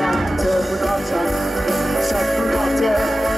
这不到假，这不告假。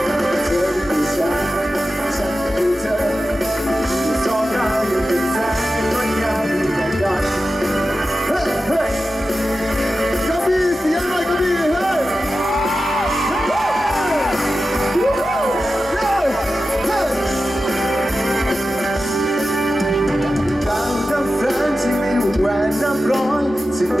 Thank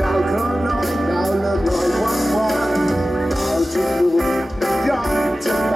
you.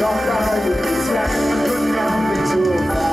J'en parle de tes actes, un peu de